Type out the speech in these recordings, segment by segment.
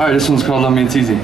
Alright, this one's called Love Me It's Easy.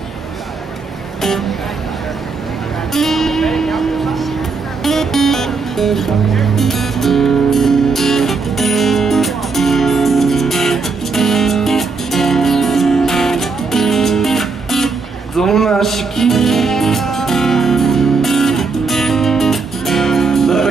Don't I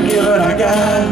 give I got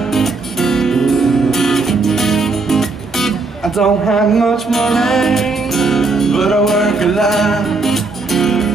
I don't have much money But I work a lot.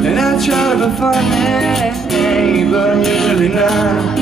And I try to be funny But I'm usually not.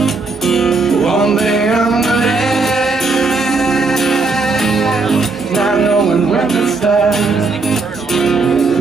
One day I'm gonna Not knowing when to start.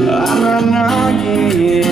I'm not yeah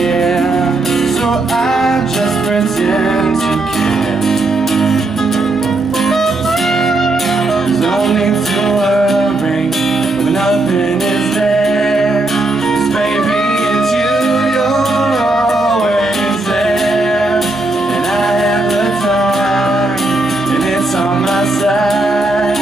my side.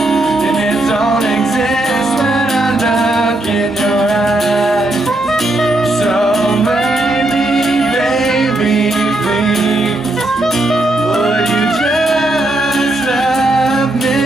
And it don't exist When I look in your eyes. So baby, baby, please Would you just love me?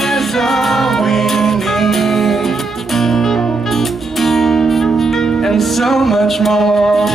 'Cause all we need. And so much more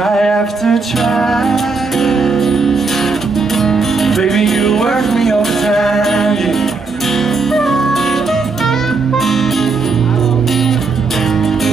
Try after try Baby, you work me overtime yeah.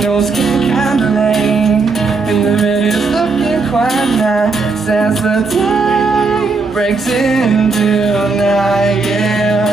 Nose getting kinda lame And the video's looking quite nice As the day breaks into night, yeah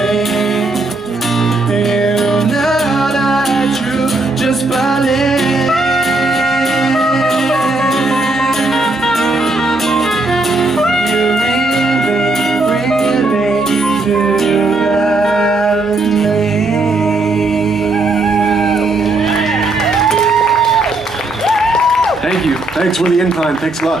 Thank for the Willie Incline. Thanks a lot.